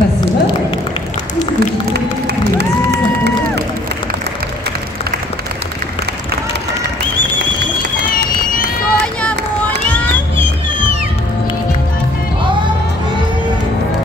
Спасибо. До свидания.